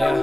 Yeah.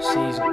Season.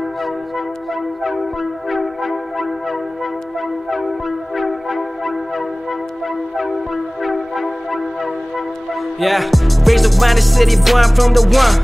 Yeah, raised around the city, boy, I'm from the one.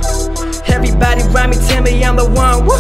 Everybody around me tell me I'm the one. Woo.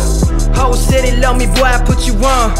Whole city love me, boy, I put you on.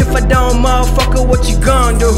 If I don't, motherfucker, what you gon' do?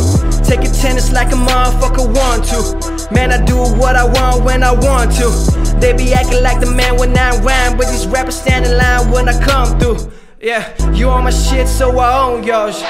Take attendance like a motherfucker want to. Man, I do what I want when I want to. They be acting like the man when I rhyme, but these rappers stand in line when I come through. Yeah, you on my shit, so I own yours.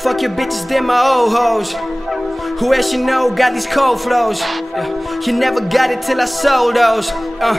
Fuck your bitches, they my old hoes. Who else you know got these cold flows? Yeah, you never got it till I sold those. Uh,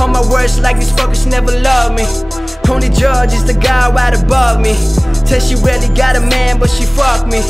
all my words like these fuckers never love me. Only judge is the guy right above me. Tell she really got a man, but she fuck me.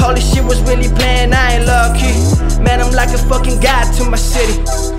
All this shit was really planned, I ain't lucky. Man, I'm like a fucking god to my city.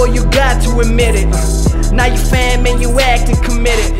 Boy, you got to admit it. Now you fan, man, you acting committed.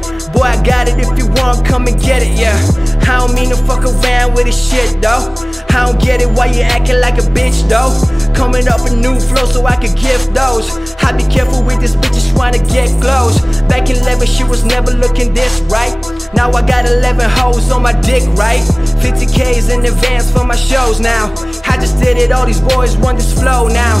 Boy, I got it if you want, come and get it, yeah. I don't mean to fuck around with this shit, though. I don't get it why you acting like a bitch, though. Coming up a new flow so I could gift those. I be careful with this bitches trying to get close. Back in 11, she was never looking this right. Now I got 11 hoes on my dick, right? 50k's in advance for my shows now. I just did it, all these boys want this flow now.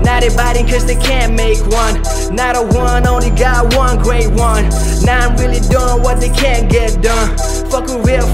Now they biting cause they can't make one. Not a one, only got one great one. Now I'm really doing what they can't get done. Fuck with real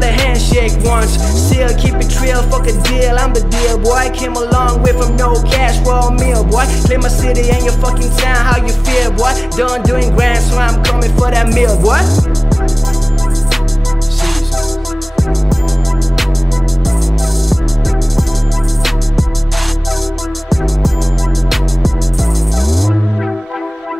the handshake ones. Still keep it real, fuck a deal, I'm the deal, boy. Came a long way from no cash for a meal, boy. Play my city and your fucking town, how you feel, boy? Done doing grand, so I'm coming for that meal, boy.